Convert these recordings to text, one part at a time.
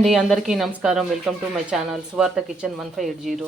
అండి అందరికీ నమస్కారం. Welcome to my channel Suvartha kitchen one five eight zero.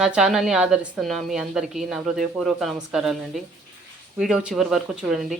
నా ఛానల్ని ఆదరిస్తున్న మీ అందరికీ నా హృదయపూర్వక నమస్కారాలండి. వీడియో చివరి వరకు చూడండి.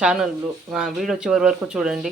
ఛానల్లో వీడియో చివరి వరకు చూడండి.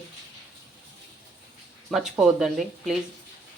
మర్చిపోవద్దండి. ప్లీజ్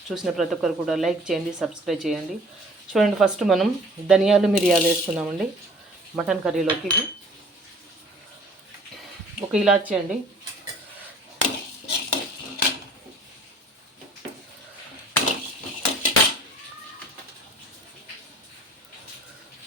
చూసిన ప్రతి ఒక్కరు కూడా లైక్ చేయండి సబ్స్క్రైబ్ చేయండి. చూడండి ఫస్ట్ మనం ధనియాలు మిరియాలు వేసుకున్నామండి మటన్ కర్రీలోకి. ఒక ఇలాచి అండి.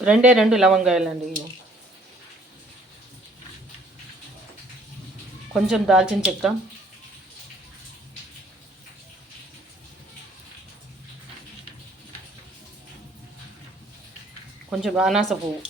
రెండే రెండు లవంగాయలండి కొంచెం దాల్చిన చెక్క. కొంచెం అనాస పువ్వు.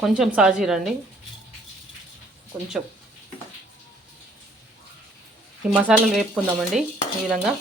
కొంచెం సాజీరండి. కొంచెం. ఈ మసాలాలు వేపుకుందామండి. ఈ విధంగా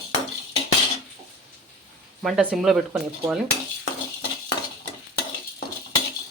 మంట సిమ్లో పెట్టుకొని వేపుకోవాలి.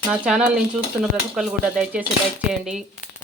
నా ఛానల్ నేను చూస్తున్న ప్రతి ఒక్కరు కూడా దయచేసి లైక్ చేయండి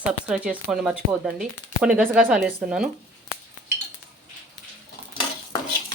సబ్స్క్రైబ్ చేసుకోండి మర్చిపోవద్దండి. కొన్ని గసగసాలు వేస్తున్నాను.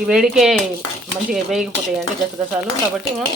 ఈ వేడికే మంచిగా వేగిపోతాయండి గసగసాలు. కాబట్టి మనం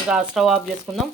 ఇంకా స్టవ్ ఆఫ్ చేసుకుందాం.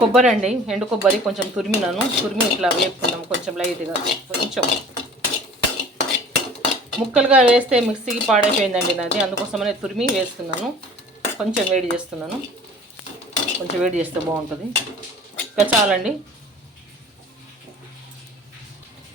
కొబ్బరి అండి ఎండు కొబ్బరి కొంచెం తురిమినాను. తురిమి ఇట్లా వేపుకుందాం కొంచెం లైట్గా. కొంచెం ముక్కలుగా వేస్తే మిక్సీకి పాడైపోయిందండి నాది. అందుకోసమనే తురిమి వేస్తున్నాను. కొంచెం వేడి చేస్తున్నాను. కొంచెం వేడి చేస్తే బాగుంటుంది. ఇక చాలండి.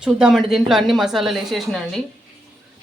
చూద్దామండి దీంట్లో అన్ని మసాలాలు వేసేసినాయండి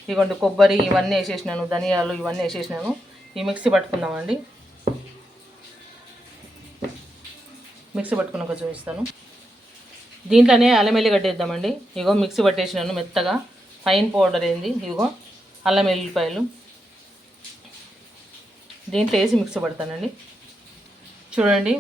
ఇదిగోండి కొబ్బరి ఇవన్నీ వేసేసినాను ధనియాలు ఇవన్నీ వేసేసినాను. ఈ మిక్సీ పట్టుకుందామండి. మిక్సీ పట్టుకున్నాక చూపిస్తాను. దీంట్లోనే అల్లం ఎల్లిగడ్డ వేద్దామండి. ఇగో మిక్సీ పట్టేసినాను మెత్తగా. ఫైన్ పౌడర్ ఏంది? ఇదిగో అల్లం ఎల్లిపాయలు. దీంట్లో వేసి మిక్సీ పడతానండి. చూడండి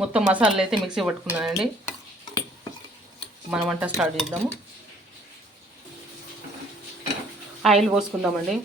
మొత్తం మసాలాలు అయితే మిక్సీ పట్టుకున్నానండి. మనం వంట స్టార్ట్ చేద్దాము. ఆయిల్ పోసుకుందామండి.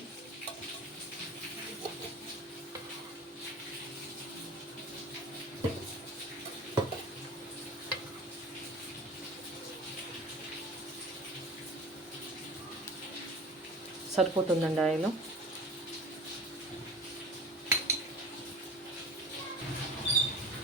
సరిపోతుందండి ఆయిల్.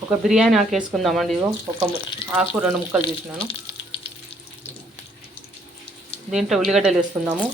ఒక బిర్యానీ ఆకు వేసుకుందామండి ఇగో ఒక ము- ఆకు రెండు ముక్కలు చేసినాను దీంట్లో ఉల్లిగడ్డలు వేసుకుందాము.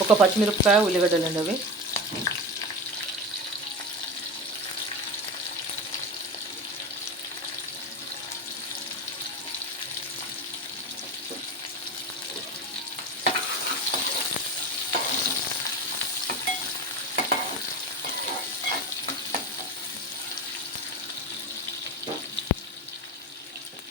ఒక పచ్చిమిరపకాయ ఉల్లిగడ్డలు అండి అవి.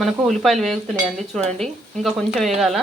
మనకు ఉల్లిపాయలు వేగుతున్నాయండి చూడండి. ఇంకా కొంచెం వేగాల?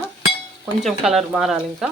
కొంచెం కలర్ మారాలి ఇంకా.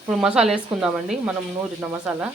ఇప్పుడు మసాలా వేసుకుందామండి. మనం నూరిన మసాలా.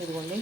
ఇదిగోండి.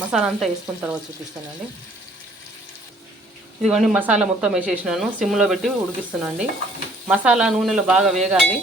మసాలా అంతా వేసుకున్న తర్వాత చూపిస్తానండి. ఇదిగోండి మసాలా మొత్తం వేసేసినాను. సిమ్లో పెట్టి ఉడికిస్తున్నాండి మసాలా నూనెలో బాగా వేగాలి.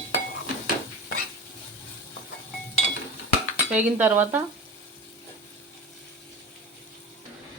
వేగిన తర్వాత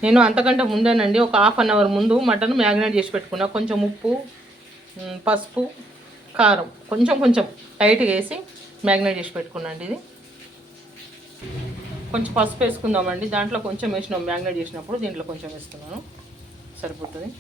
నేను అంతకంటే ముందేనండి ఒక హాఫ్ అన్ అవర్ ముందు మటన్ మ్యాగ్నేట్ చేసి పెట్టుకున్నా. కొంచెం ఉప్పు పసుపు కారం కొంచెం కొంచెం టైట్గా వేసి మ్యాగ్నేట్ చేసి పెట్టుకున్నాండి ఇది. కొంచెం పసుపు వేసుకుందామండి. దాంట్లో కొంచెం వేసినాం మ్యాగ్నేట్ చేసినప్పుడు దీంట్లో కొంచెం వేసుకున్నాను. సరిపోతుంది.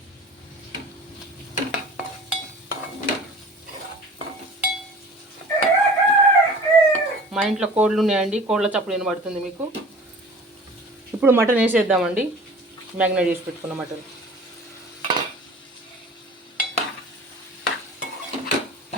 మా ఇంట్లో కోళ్ళు ఉన్నాయండి. కోళ్ళ చప్పుడు వినబడుతుంది మీకు? ఇప్పుడు మటన్ వేసేద్దామండి. మ్యాగ్నేట్ చేసి పెట్టుకున్న మటన్.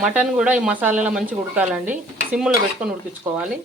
మటన్ కూడా ఈ మసాలాలో మంచిగా ఉడకాలండి. సిమ్లో పెట్టుకొని ఉడికించుకోవాలి.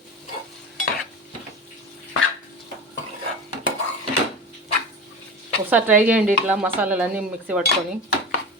ఒకసారి ట్రై చేయండి ఇట్లా మసాలాలన్నీ మిక్సీ పట్టుకొని.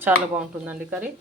చాలా బాగుంటుందండి కర్రీ.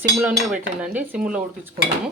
సిమ్లోనే పెట్టిందండి సిమ్లో ఉడికించుకున్నాము.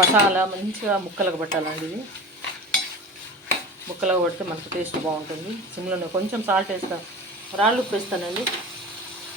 మసాలా మంచిగా ముక్కలకు పట్టాలండి ఇది. ముక్కలుగా పడితే మనకు టేస్ట్ బాగుంటుంది. సిమ్లోనే కొంచెం సాల్ట్ వేస్తాను రాళ్ళు ఉప్పు వేస్తానండి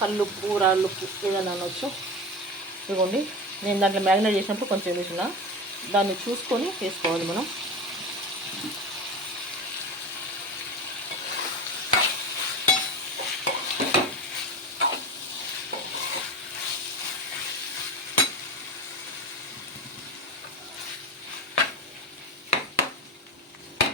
కల్లుప్పు రాళ్ళుప్పు ఏదైనా అనొచ్చు. ఇదిగోండి నేను దాంట్లో మ్యారినేట్ చేసినప్పుడు కొంచెం వేసిన. దాన్ని చూసుకొని వేసుకోవాలి మనం.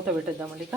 మూత పెట్టేద్దామండి ఇక.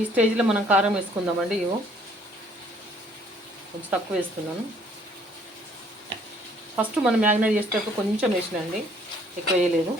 ఈ స్టేజ్లో మనం కారం వేసుకుందామండి ఇవో కొంచెం తక్కువ వేసుకున్నాను. ఫస్ట్ మనం మ్యాగ్నేట్ చేసేటప్పుడు కొంచెం వేసినండి ఎక్కువ వేయలేదు.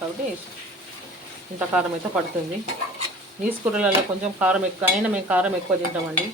కాబట్టి ఇంత కారం అయితే పడుతుంది. నీసు కూరలలో కొంచెం కారం ఎక్కువ అయినా మేము కారం ఎక్కువ తింటామండి.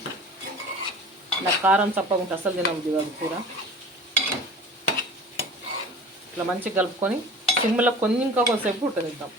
నాకు కారం తప్పకుండా అసలు తినబుద్ది కాదు కూర. ఇట్లా మంచిగా కలుపుకొని సిమ్లో కొన్ని ఇంకా కొంచెంసేపు ఉడకనిద్దాం.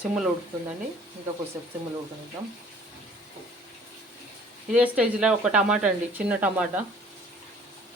సిమ్లో ఉడుకుతుందండి. ఇంకా కొద్దిసేపు సిమ్లో ఉడకనిద్దాం. ఇదే స్టేజ్లో ఒక టమాటా అండి చిన్న టమాటా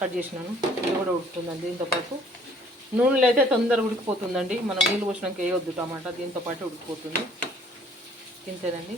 కట్ చేసినాను. ఇది కూడా ఉడుకుతుందండి దీంతో పాటు. నూనెలో అయితే తొందరగా ఉడికిపోతుందండి. మనం నీళ్ళు పోసినాక వేయొద్దు టమాటా దీంతోపాటు ఉడికిపోతుంది. తింటేనండి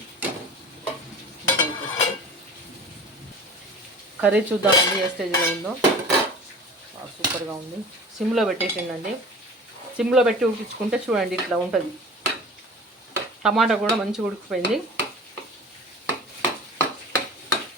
కర్రీ చూద్దామండి ఏ స్టేజ్లో ఉందో. సూపర్గా ఉంది. సిమ్లో పెట్టేసిండండి. సిమ్లో పెట్టి ఉడికించుకుంటే చూడండి ఇట్లా ఉంటుంది. టమాటా కూడా మంచిగా ఉడికిపోయింది.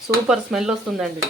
సూపర్ స్మెల్ వస్తుందండి.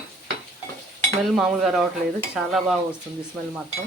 స్మెల్ మామూలుగా రావట్లేదు. చాలా బాగా వస్తుంది స్మెల్ మాత్రం.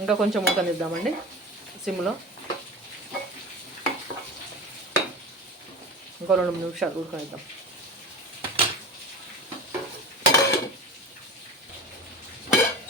ఇంకా కొంచెం ఉడకనిద్దామండి. సిమ్లో. ఇంకో రెండు నిమిషాలు ఉడకనిద్దాం.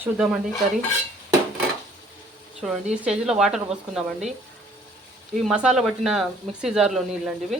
చూద్దామండి కర్రీ. చూడండి ఈ స్టేజ్లో వాటర్ పోసుకుందామండి. ఇవి మసాలా పట్టిన మిక్సీ జార్లో నీళ్ళు అండి ఇవి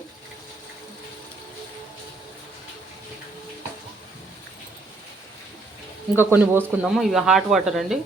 ఇంకా కొన్ని పోసుకుందాము. ఇవి హాట్ వాటర్ అండి.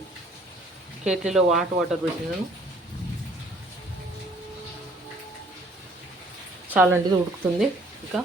కేట్లీలో హాట్ వాటర్ పెట్టినాను. చాలండి ఇది ఉడుకుతుంది. ఇక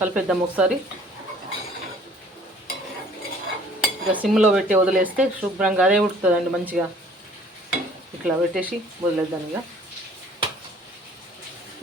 కలిపేద్దాం ఒకసారి. ఇక సిమ్లో పెట్టి వదిలేస్తే శుభ్రంగా అదే ఉడుకుతుందండి మంచిగా. ఇట్లా పెట్టేసి వదిలేద్దాం ఇక.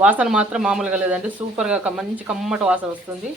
వాసన మాత్రం మామూలుగా లేదండి. సూపర్గా మంచి కమ్మటి వాసన వస్తుంది.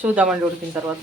చూద్దామండి ఉడికిన తర్వాత.